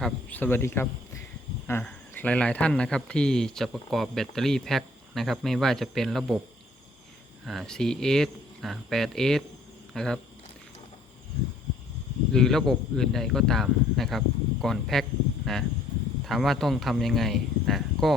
ครับสวัสดีครับอ่าหลาย ๆ ท่านนะครับที่จะประกอบแบตเตอรี่แพ็คนะครับ ไม่ว่าจะเป็นระบบอ่า 4S อ่า 8S นะครับ หรือระบบอื่นใดก็ตามนะครับ ก่อนแพ็คนะถามว่าต้องทำยังไงนะก็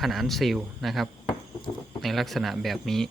ขนานเซลล์นะครับ ในลักษณะแบบนี้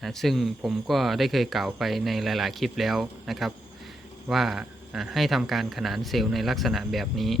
นะซึ่งผมก็ได้เคยกล่าวไปในหลาย ๆ คลิปแล้วนะครับว่า ให้ทำการขนานเซลล์ในลักษณะแบบนี้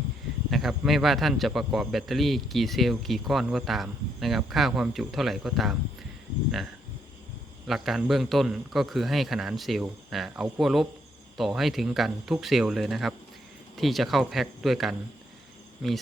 นะครับ ไม่ว่าท่านจะประกอบแบตเตอรี่กี่เซลล์กี่ก้อนก็ตามนะครับ ค่าความจุเท่าไหร่ก็ตามนะหลักการเบื้องต้นก็คือให้ขนานเซลล์นะเอาขั้วลบต่อให้ถึงกันทุกเซลล์เลยนะครับ ที่จะเข้าแพ็คด้วยกันมี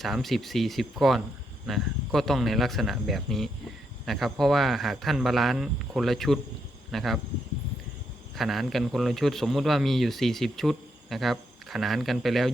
30-40 ก้อนนะก็ต้องในลักษณะแบบนี้นะครับ เพราะว่าหากท่านบาลานซ์คนละชุดนะครับ ขนานกันคนละชุด สมมุติว่ามีอยู่ 40 ชุด นะครับ ขนานกันไปแล้ว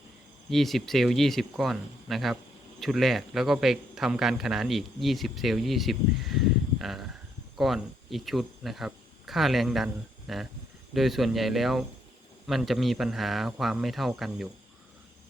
20 20 เซลล์ 20 ก้อนนะครับ ชุดแรกแล้วก็ไปทำการขนานอีก 20 เซลล์ 20 ก้อนอีกชุดนะครับ ค่าแรงดันนะโดยส่วนใหญ่แล้วมันจะมีปัญหาความไม่เท่ากันอยู่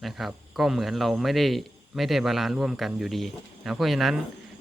นะครับ ก็เหมือนเราไม่ได้ไม่ได้บาลานซ์ร่วมกันอยู่ดีนะเพราะฉะนั้น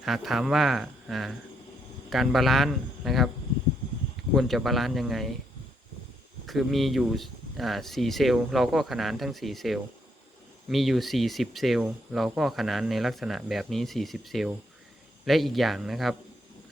หากถามว่าการบาลานซ์นะครับ ควรจะบาลานซ์ยังไง คือมีอยู่ สี่เซลล์เราก็ขนานทั้ง 4 เซลล์ มีอยู่ 40 เซลล์ เราก็ขนานในลักษณะแบบนี้ 40 เซลล์ และอีกอย่างนะครับ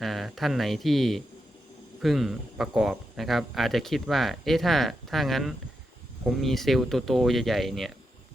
อ่าท่านไหนที่เพิ่งประกอบนะครับ อาจจะคิดว่า เอ๊ะถ้าถ้างั้นผมมีเซลล์โตๆใหญ่ๆเนี่ย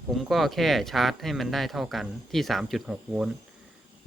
ผมก็แค่ชาร์จให้มันได้เท่ากันที่ 3.6 โวลต์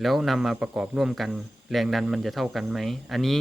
แล้วนำมาประกอบร่วมกัน แรงดันมันจะเท่ากันไหม อันนี้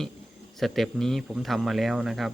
สเต็ปนี้ผมทำมาแล้วนะครับ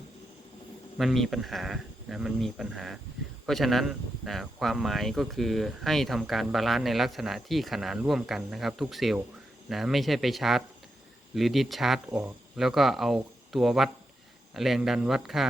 มันมีปัญหา นะมันมีปัญหา เพราะฉะนั้นนะความหมายก็คือให้ทำการบาลานซ์ในลักษณะที่ขนานร่วมกันนะครับ ทุกเซลล์นะไม่ใช่ไปชาร์จ หรือดิชาร์จออก แล้วก็เอาตัววัดแรงดันวัดค่า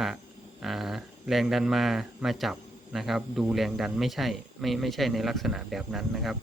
แรงดันมามาจับนะครับ ดูแรงดันไม่ใช่ไม่ไม่ใช่ในลักษณะแบบนั้นนะครับ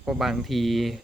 เพราะบางที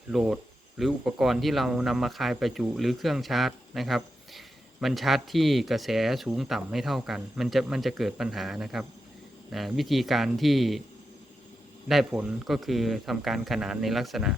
โหลดหรืออุปกรณ์ที่เรานำมาคายประจุหรือเครื่องชาร์จนะครับ มันชาร์จที่กระแสสูงต่ำไม่เท่ากัน มันจะมันจะเกิดปัญหานะครับนะวิธีการที่ได้ผลก็คือทำการขนานในลักษณะ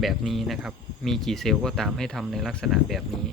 แบบนี้นะครับ มีกี่เซลล์ก็ตามให้ทำในลักษณะแบบนี้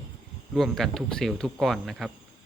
ร่วมกันทุกเซลล์ทุกก้อนนะครับ